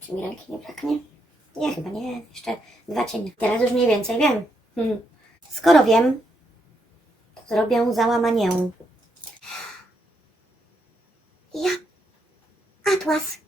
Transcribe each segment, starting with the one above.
Czy mi ręki nie braknie? Nie, chyba nie. Jeszcze dwa cienie. Teraz już mniej więcej wiem. Hmm. Skoro wiem, to zrobię załamanie. Ja? Atlas.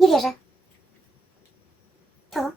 Nie wierzę. To?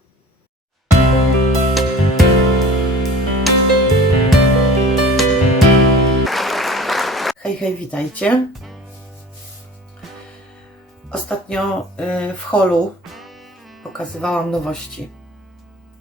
Hej, hej, witajcie. Ostatnio y, w holu pokazywałam nowości,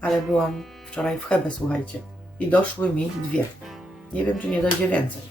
ale byłam wczoraj w Hebe, słuchajcie, i doszły mi dwie. Nie wiem, czy nie dojdzie więcej.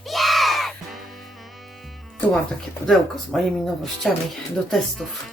Tu mam takie pudełko z moimi nowościami do testów.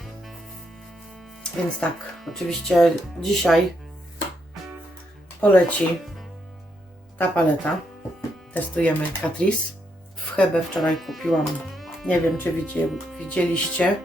Więc tak, oczywiście dzisiaj poleci ta paleta. Testujemy Catrice. W Hebe wczoraj kupiłam, nie wiem czy widzie, widzieliście,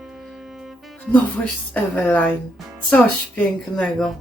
nowość z Eveline. Coś pięknego.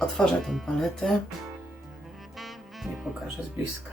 Otworzę tę paletę. Nie pokażę z bliska.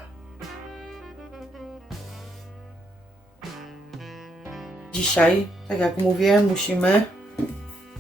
Dzisiaj, tak jak mówię, musimy,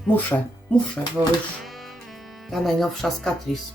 muszę, muszę, bo już ta najnowsza z Catrice.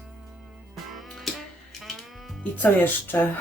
I co jeszcze?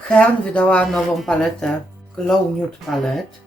Hean wydała nową paletę Glow Nude Palette.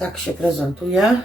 Tak się prezentuje.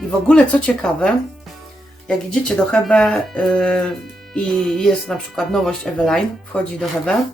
I w ogóle co ciekawe, jak idziecie do Hebe yy, i jest na przykład nowość Eveline, wchodzi do Hebe,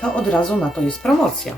to od razu na to jest promocja.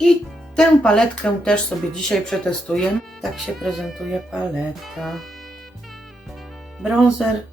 I tę paletkę też sobie dzisiaj przetestuję. Tak się prezentuje paleta bronzer,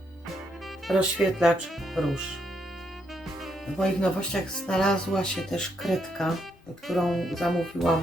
rozświetlacz, róż. W moich nowościach znalazła się też kredka, którą zamówiłam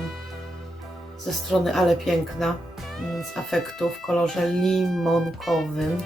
ze strony Ale Piękna mm, z afektu w kolorze limonkowym.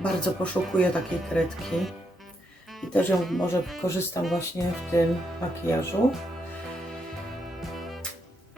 Bardzo poszukuję takiej kredki i też ją może korzystam właśnie w tym makijażu.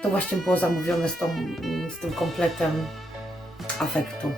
To właśnie było zamówione z, tą, z tym kompletem afektu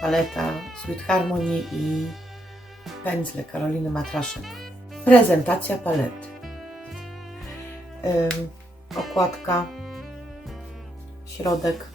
paleta Sweet Harmony i pędzle Karoliny Matraszek. Prezentacja palety. Okładka, środek,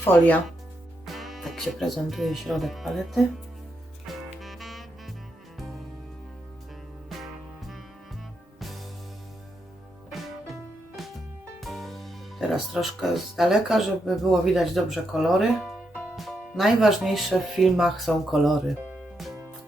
folia. Tak się prezentuje środek palety. Teraz troszkę z daleka, żeby było widać dobrze kolory. Najważniejsze w filmach są kolory,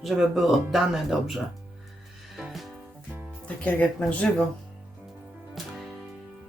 żeby były oddane dobrze. Tak jak, jak na żywo.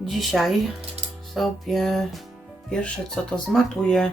Dzisiaj sobie pierwsze co to zmatuję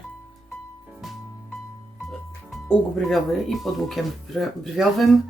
łuk brwiowy i pod łukiem br- brwiowym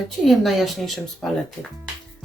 yy, cieniem najjaśniejszym z palety.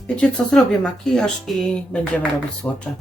Wiecie co, zrobię makijaż i będziemy robić słocze.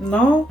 No,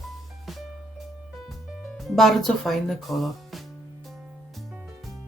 bardzo fajny kolor.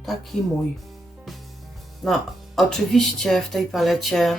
Taki mój. No, oczywiście w tej palecie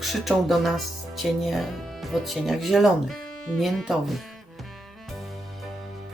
krzyczą do nas cienie w odcieniach zielonych, miętowych.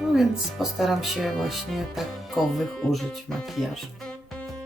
No więc postaram się właśnie takowych użyć w makijażu.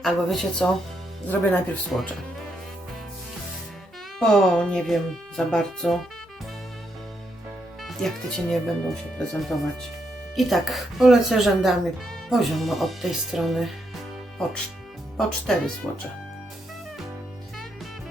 Albo wiecie co? Zrobię najpierw słocze. Bo nie wiem za bardzo, jak te cienie będą się prezentować. I tak, polecę rzędami poziomo od tej strony po, po cztery słocze.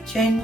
Cień.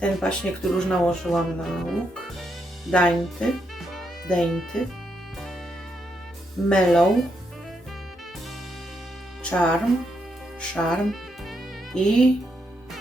Ten właśnie, który już nałożyłam na łuk. Dainty. Dainty. Mellow. Charm. Charm. I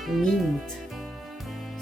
mint.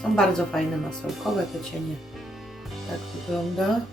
Są bardzo fajne masełkowe te cienie. Tak wygląda.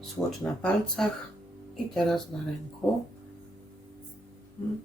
Słocz na palcach i teraz na ręku. Mm.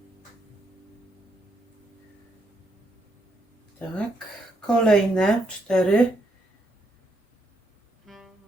Tak. Kolejne cztery.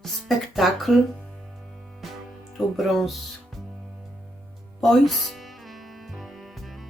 Spektakl. Tu brąz. Boys.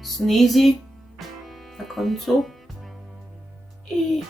Sneezy na końcu i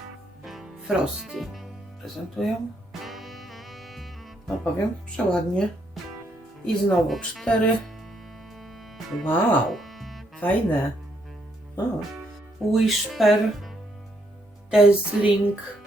Frosty prezentują. No powiem, przeładnie. I znowu cztery. Wow, fajne. O. Whisper, Dazzling,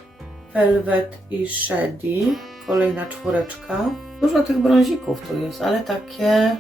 Velvet i Shady. Kolejna czwóreczka. Dużo tych brązików tu jest, ale takie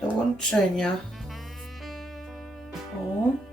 do łączenia. O.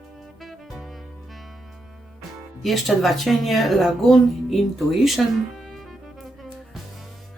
Jeszcze dwa cienie. Lagoon, Intuition.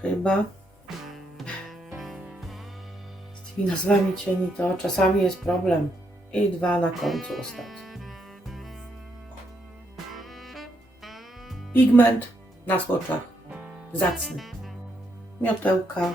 Chyba. Z tymi nazwami cieni to czasami jest problem. I dwa na końcu ostatnie. Pigment na słoczach. Zacny. Miotełka.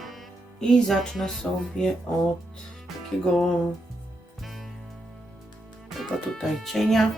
I zacznę sobie od takiego tego tutaj cienia.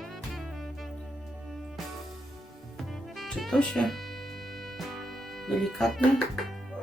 To się delikatnie?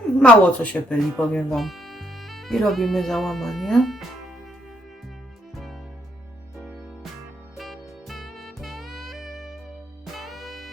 Mało co się pyli, powiem Wam. I robimy załamanie.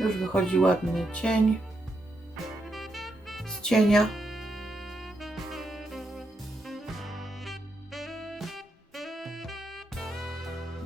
Już wychodzi ładny cień z cienia.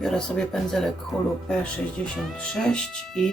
Biorę sobie pędzelek Hulu P66 i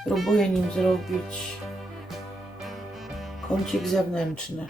spróbuję nim zrobić kącik zewnętrzny.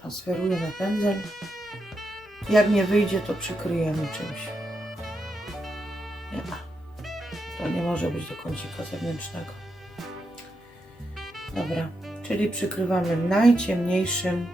Transferuję na pędzel. Jak nie wyjdzie, to przykryjemy czymś. Nie ma. To nie może być do kącika zewnętrznego. Dobra, czyli przykrywamy najciemniejszym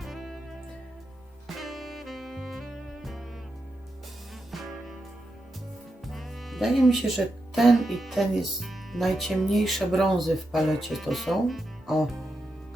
Wydaje mi się, że ten i ten jest najciemniejsze brązy w palecie to są. O,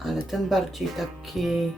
ale ten bardziej taki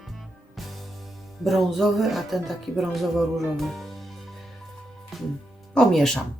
brązowy, a ten taki brązowo-różowy. Hmm, Pomieszam.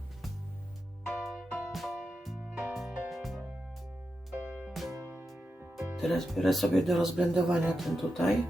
Teraz biorę sobie do rozblendowania ten tutaj.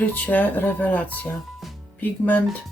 Krycie, rewelacja. Pigment.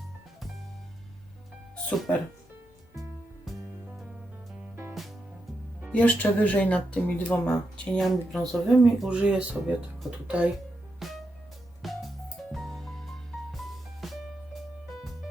Super. Jeszcze wyżej nad tymi dwoma cieniami brązowymi użyję sobie tego tutaj.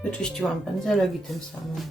Wyczyściłam pędzelek i tym samym.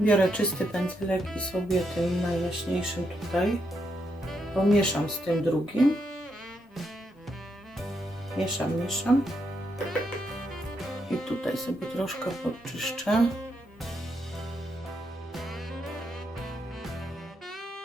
Biorę czysty pędzelek i sobie tym najjaśniejszym tutaj pomieszam z tym drugim. Mieszam, mieszam. I tutaj sobie troszkę podczyszczę.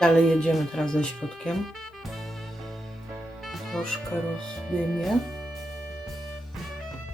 Dalej jedziemy teraz ze środkiem. Troszkę rozdymię.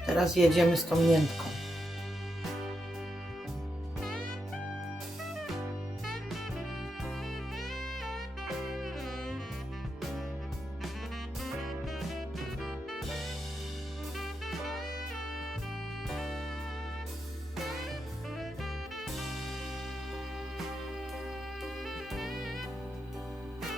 Teraz jedziemy z tą miętką.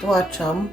Tłaczam.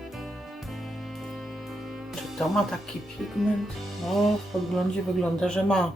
Czy to ma taki pigment? No, w podglądzie wygląda, że ma.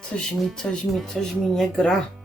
Coś mi, coś mi, coś mi nie gra.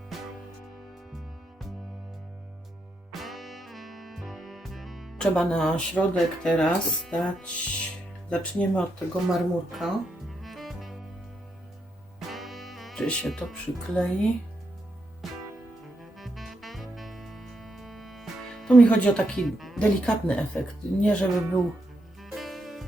Trzeba na środek teraz dać. Zaczniemy od tego marmurka. Czy się to przyklei? Tu mi chodzi o taki delikatny efekt. Nie żeby był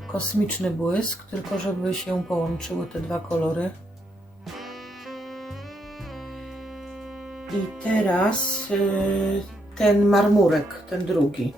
kosmiczny błysk, tylko żeby się połączyły te dwa kolory. I teraz yy, ten marmurek, ten drugi,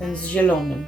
ten z zielonym.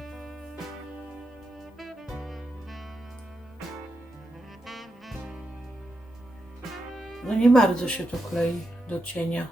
No nie bardzo się to klei do cienia.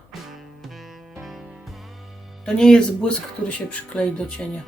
To nie jest błysk, który się przyklei do cienia.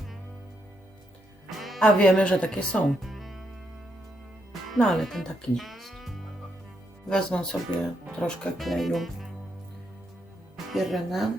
A wiemy, że takie są. No ale ten taki nie jest. Wezmę sobie troszkę kleju Pirena.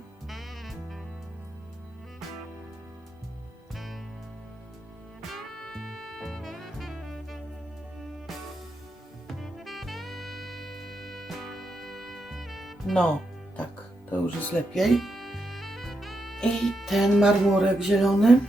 No, tak, to już jest lepiej. I ten marmurek zielony,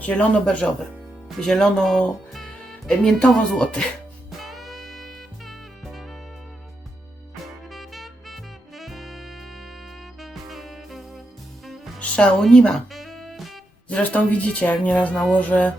zielono-beżowy, zielono miętowo-złoty. Szału nie ma. Zresztą widzicie, jak nieraz nałożę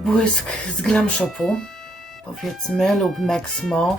błysk z Glam Shopu, powiedzmy, lub Maxmo,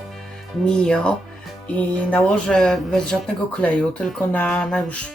Mio i nałożę bez żadnego kleju, tylko na, na już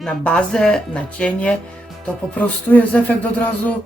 na bazę, na cienie, to po prostu jest efekt od razu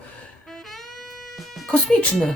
kosmiczny.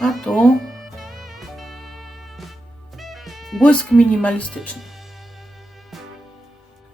A tu błysk minimalistyczny.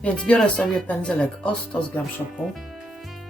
Więc biorę sobie pędzelek Osto z Glam Shopu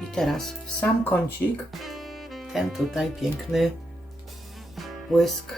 i teraz w sam kącik ten tutaj piękny błysk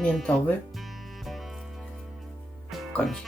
miętowy. Kącik.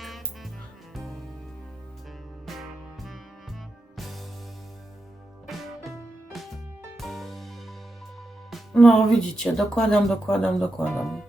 No, widzicie, dokładam, dokładam, dokładam.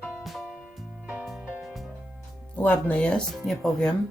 Ładny jest, nie powiem.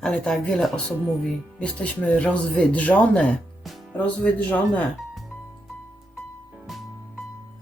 Ale tak, wiele osób mówi, jesteśmy rozwydrzone. Rozwydrzone.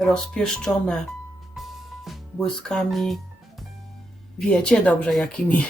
Rozpieszczone. Błyskami. Wiecie dobrze, jakimi.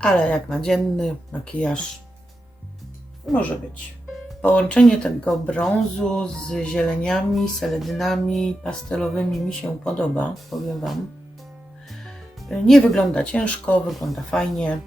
Ale jak na dzienny makijaż może być. Połączenie tego brązu z zieleniami, seledynami pastelowymi mi się podoba, powiem Wam. Nie wygląda ciężko, wygląda fajnie.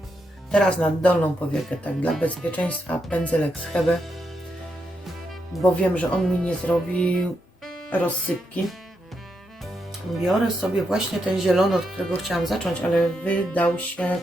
Teraz na dolną powiekę, tak dla bezpieczeństwa, pędzelek z Hebe, bo wiem, że on mi nie zrobi rozsypki. Biorę sobie właśnie ten zielony, od którego chciałam zacząć, ale wydał się,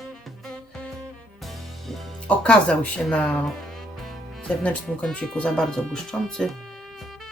okazał się na zewnętrznym kąciku za bardzo błyszczący,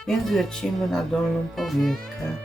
więc lecimy na dolną powiekę.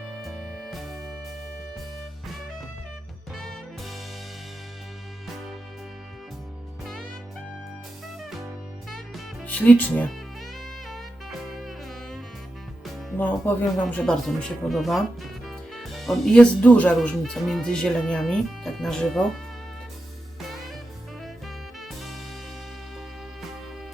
Ślicznie. No, powiem Wam, że bardzo mi się podoba. Jest duża różnica między zieleniami, tak na żywo.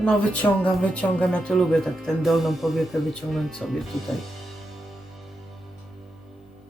No wyciągam, wyciągam, ja to lubię tak tę dolną powiekę wyciągnąć sobie tutaj.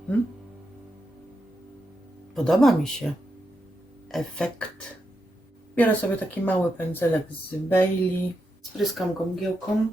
Hmm? Podoba mi się efekt. Biorę sobie taki mały pędzelek z Bailey, spryskam go mgiełką.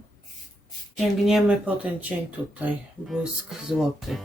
Sięgniemy po ten cień tutaj, błysk złoty.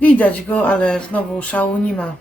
Widać go, ale znowu szału nie ma.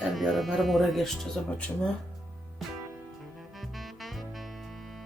Ten biorę marmurek jeszcze, zobaczymy.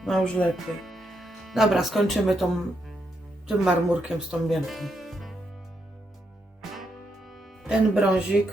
No już lepiej. Dobra, skończymy tą, tym marmurkiem z tą bianką. Ten brązik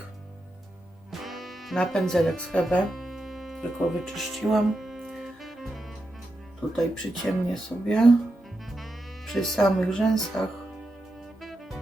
na pędzelek z Hebe, tylko wyczyściłam. Tutaj przyciemnię sobie przy samych rzęsach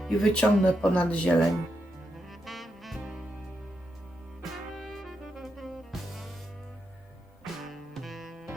i wyciągnę ponad zieleń.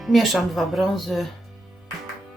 Mieszam dwa brązy.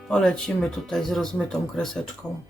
Polecimy tutaj z rozmytą kreseczką.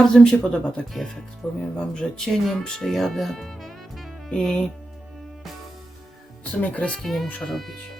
Bardzo mi się podoba taki efekt. Powiem Wam, że cieniem przejadę i w sumie kreski nie muszę robić.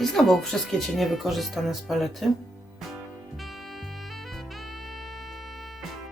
I znowu wszystkie cienie wykorzystane z palety.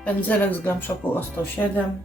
Pędzelek z Glam Shopu o 107.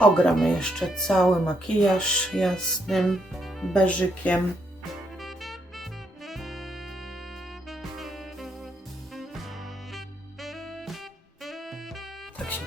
ogramy jeszcze cały makijaż jasnym beżykiem.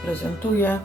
Prezentuje.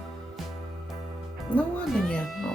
No ładnie, no.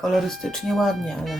Kolorystycznie ładnie, ale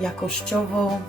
jakościowo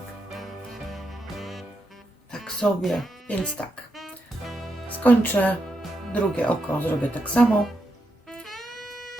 tak sobie. Więc tak. Skończę drugie oko, zrobię tak samo.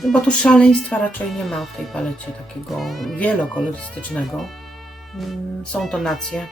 No bo tu szaleństwa raczej nie ma w tej palecie takiego wielokolorystycznego. Mm, Są tonacje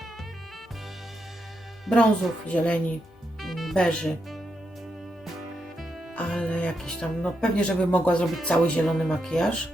brązów, zieleni, mm, beży, jakiś tam, no pewnie, żeby mogła zrobić cały zielony makijaż,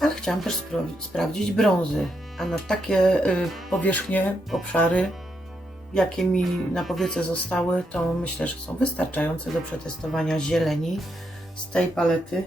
ale chciałam też sprawdzić brązy, a na takie y, powierzchnie, obszary, jakie mi na powiece zostały, to myślę, że są wystarczające do przetestowania zieleni z tej palety.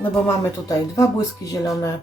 No bo mamy tutaj dwa błyski zielone,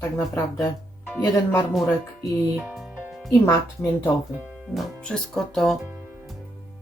tak naprawdę, jeden marmurek i, i mat miętowy. No, wszystko to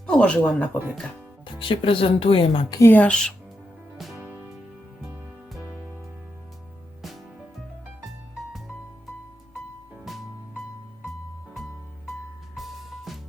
położyłam na powiekę. Tak się prezentuje makijaż.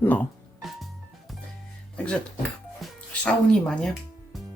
No. Także tak. Szału nie ma, nie?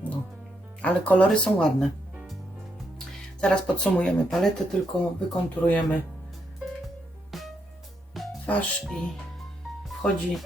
No. Ale kolory są ładne. Zaraz podsumujemy paletę, tylko wykonturujemy twarz i wchodzi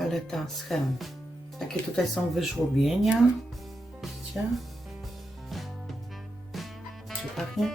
paleta z Hem. Takie tutaj są wyżłobienia. Widzicie? Czy pachnie?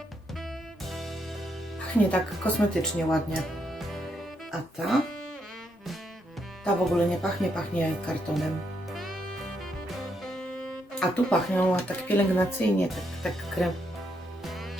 Pachnie tak kosmetycznie ładnie. A ta? Ta w ogóle nie pachnie, pachnie kartonem. A tu pachnią tak pielęgnacyjnie, tak, tak krem,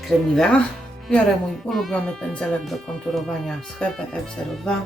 kremliwe. Biorę mój ulubiony pędzelek do konturowania z Hebe F02.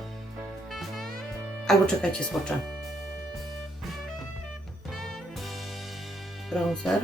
Albo czekajcie, smoczę. Bronzer.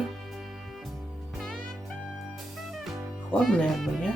Chłodny jakby, nie?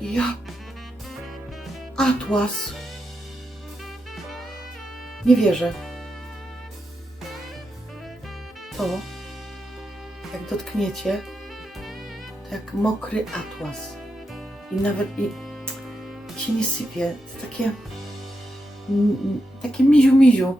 Ja. Atlas. Nie wierzę. To, jak dotkniecie, to jak mokry atlas. I nawet i się nie sypie. To takie, takie miziu-miziu.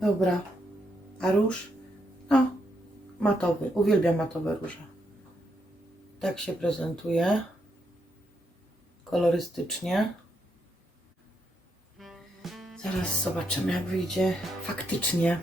Dobra. A róż? No, matowy. Uwielbiam matowe róże. Tak się prezentuje. Kolorystycznie. Zaraz zobaczymy, jak wyjdzie faktycznie.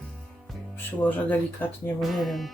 Przyłożę delikatnie, bo nie wiem.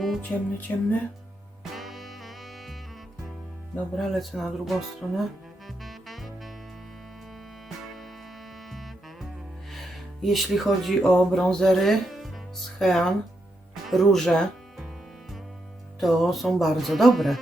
U, ciemny, ciemny. Dobra, lecę na drugą stronę. Jeśli chodzi o brązery z Hean, róże, to są bardzo dobre.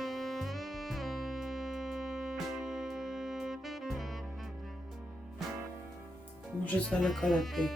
Może z daleka lepiej.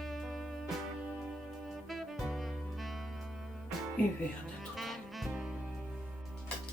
I wyjadę.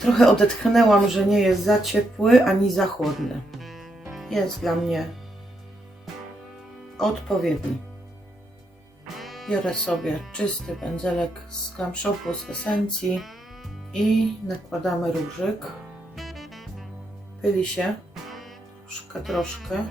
Trochę odetchnęłam, że nie jest za ciepły ani za chłodny. Jest dla mnie odpowiedni. Biorę sobie czysty pędzelek z Glam z esencji i nakładamy różyk. Pyli się troszkę, troszkę.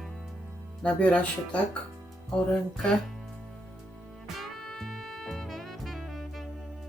Nabiera się tak o rękę.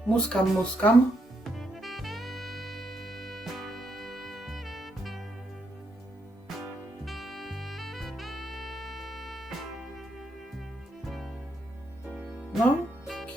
Muskam, muskam.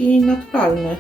Taki naturalny.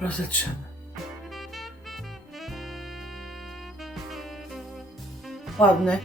Rozetrzemy. Ładny.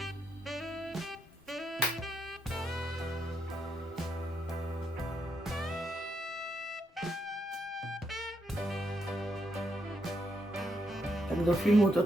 Tak do filmu to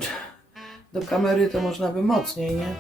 do kamery to można by mocniej, nie?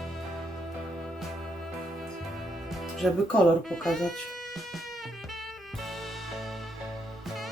Żeby kolor pokazać.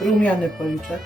Rumiany policzek.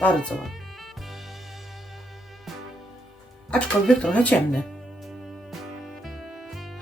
Bardzo ładny. aczkolwiek trochę ciemny.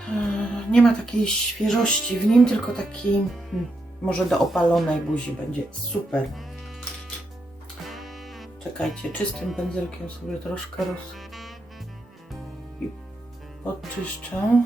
Eee, Nie ma takiej świeżości w nim, tylko taki hmm, może do opalonej buzi będzie super. Czekajcie, czystym pędzelkiem sobie troszkę roz... i podczyszczę.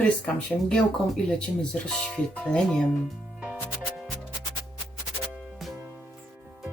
Pryskam się mgiełką i lecimy z rozświetleniem.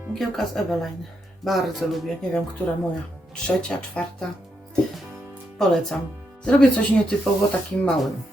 Mgiełka z Eveline. Bardzo lubię. Nie wiem, która moja. Trzecia, czwarta. Polecam. Zrobię coś nietypowo takim małym.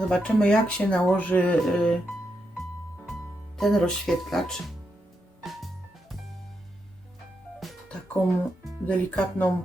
Zobaczymy, jak się nałoży y, ten rozświetlacz. Taką delikatną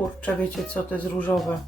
Kurczę, wiecie co, to jest różowe.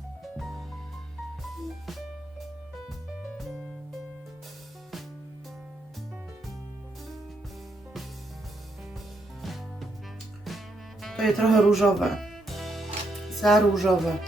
To jest trochę różowe. Za różowe.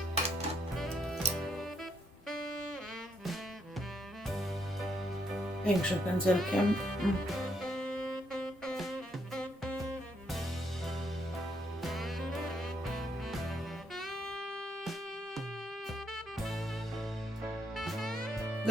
Większym pędzelkiem.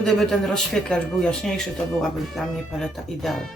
Gdyby ten rozświetlacz był jaśniejszy, to byłaby dla mnie paleta idealna.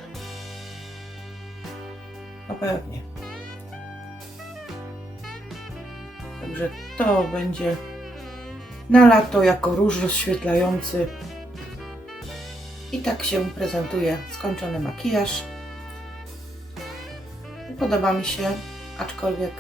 No pewnie. Także to będzie na lato jako róż rozświetlający. I tak się prezentuje skończony makijaż. Podoba mi się, aczkolwiek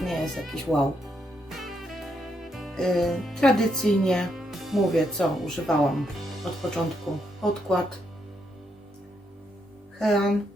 nie jest jakiś wow. Yy, tradycyjnie mówię, co używałam od początku. Podkład, hean,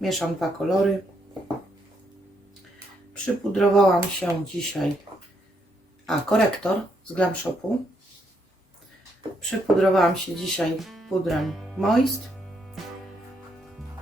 mieszam dwa kolory. Przypudrowałam się dzisiaj, a korektor z Glam Shopu. Przypudrowałam się dzisiaj pudrem Moist.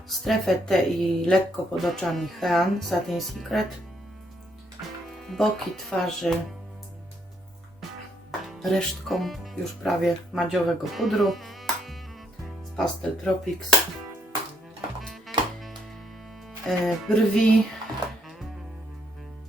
Strefę T i lekko pod oczami Hean Satin Secret. Boki twarzy resztką już prawie madziowego pudru z Pastel Tropics. E, Brwi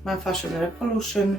ma Fashion Revolution.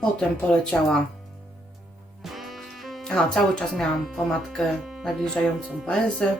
Potem poleciała. A, cały czas miałam pomadkę nawilżającą paezę.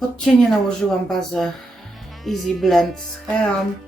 Pod cienie nałożyłam bazę Easy Blend z Hean.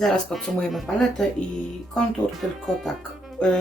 Zaraz podsumujemy paletę i kontur, tylko tak,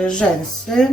y, rzęsy.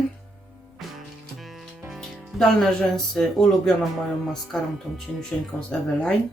Dolne rzęsy ulubioną moją maskarą, tą cieniusieńką z Eveline. Y,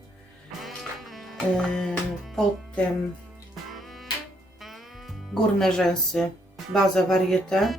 Potem górne rzęsy, baza Varieté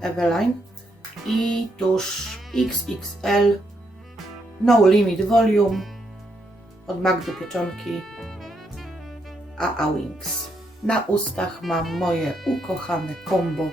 Eveline i tusz XXL No Limit Volume od Magdy Pieczonki AA Wings. Na ustach mam moje ukochane combo.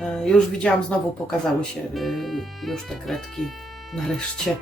E, Już widziałam, znowu pokazały się y, już te kredki nareszcie.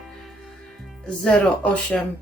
08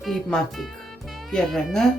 Flipmatic Pierrenne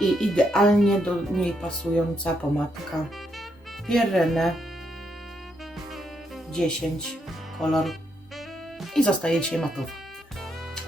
i idealnie do niej pasująca pomadka Pierrenne 10 kolor i zostaje dzisiaj matowa.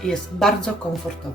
Jest bardzo komfortowa.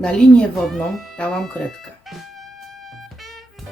Na linię wodną dałam kredkę,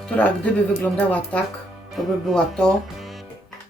która gdyby wyglądała tak, to by była to,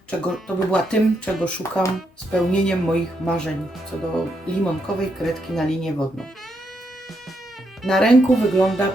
czego, to by była tym, czego szukam spełnieniem moich marzeń co do limonkowej kredki na linię wodną. Na ręku wygląda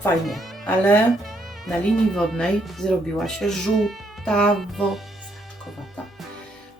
fajnie, ale na linii wodnej zrobiła się żółtawo-sraczkowata.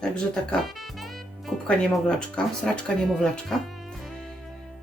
Także taka kubka niemowlaczka, sraczka niemowlaczka.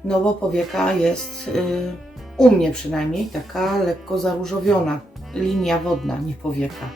No bo powieka jest y, u mnie przynajmniej taka lekko zaróżowiona. Linia wodna, nie powieka.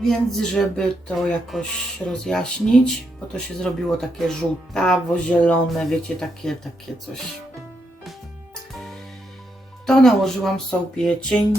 Więc żeby to jakoś rozjaśnić, bo to się zrobiło takie żółtawo-zielone, wiecie, takie, takie coś. To nałożyłam sobie cień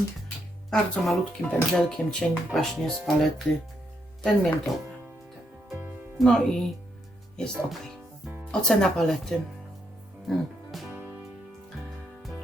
bardzo malutkim pędzelkiem, cień właśnie z palety, ten miętowy. No i jest ok. Ocena palety. Hmm.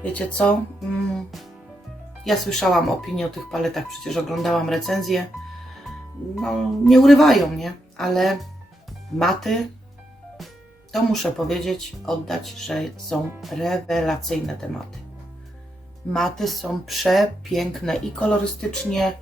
Wiecie co? Mm, ja słyszałam opinię o tych paletach, przecież oglądałam recenzję. No, nie urywają mnie, ale maty, to muszę powiedzieć, oddać, że są rewelacyjne tematy. Maty są przepiękne i kolorystycznie,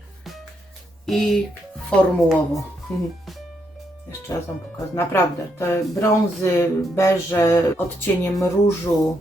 i formułowo. Jeszcze raz Wam pokażę. Naprawdę, te brązy, beże, odcieniem różu,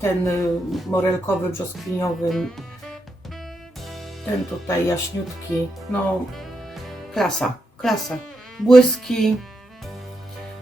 ten y, morelkowy, brzoskwiniowy, ten tutaj jaśniutki, no klasa, klasa. Błyski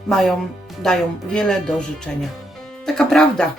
mają, dają wiele do życzenia. Taka prawda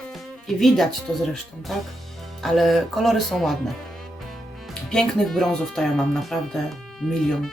i widać to zresztą, tak? Ale kolory są ładne. Pięknych brązów to ja mam naprawdę milion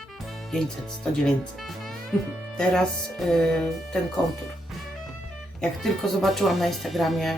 pięćset, sto dziewięćset. Teraz y, ten kontur. Jak tylko zobaczyłam na Instagramie,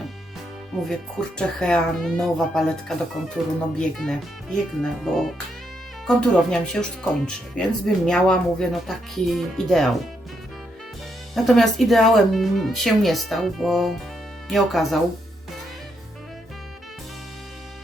mówię, kurczę, Hean, nowa paletka do konturu, no biegnę, biegnę, bo konturownia mi się już kończy, więc bym miała, mówię, no taki ideał. Natomiast ideałem się nie stał, bo nie okazał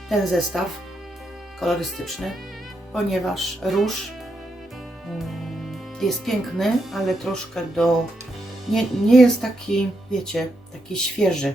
ten zestaw kolorystyczny, ponieważ róż mm, jest piękny, ale troszkę do. Nie, nie jest taki, wiecie, taki świeży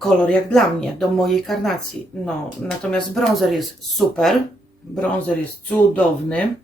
kolor jak dla mnie, do mojej karnacji. No, natomiast bronzer jest super. Bronzer jest cudowny.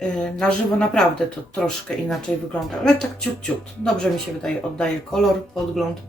Yy, Na żywo naprawdę to troszkę inaczej wygląda, ale tak ciut, ciut. Dobrze mi się wydaje, oddaje kolor, podgląd.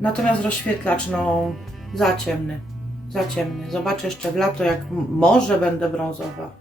Natomiast rozświetlacz, no, za ciemny. Za ciemny. Zobaczę jeszcze w lato, jak może będę brązowa.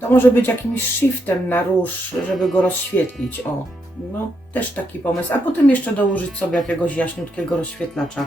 To może być jakimś shiftem na róż, żeby go rozświetlić. O, no, też taki pomysł. A potem jeszcze dołożyć sobie jakiegoś jaśniutkiego rozświetlacza.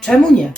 Czemu nie?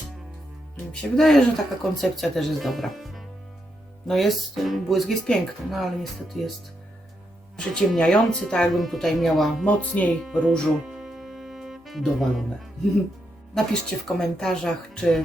Mi się wydaje, że taka koncepcja też jest dobra. No jest, błysk jest piękny, no ale niestety jest przyciemniający, tak jakbym tutaj miała mocniej różu dowalone. Napiszcie w komentarzach, czy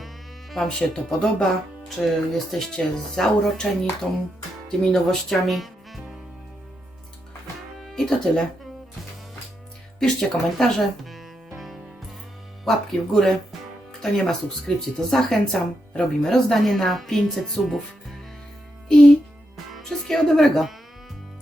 Wam się to podoba, czy jesteście zauroczeni tą, tymi nowościami. I to tyle. Piszcie komentarze, łapki w górę. Kto nie ma subskrypcji, to zachęcam. Robimy rozdanie na 500 subów. I wszystkiego dobrego.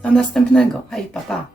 Do następnego. Hej, papa. Pa.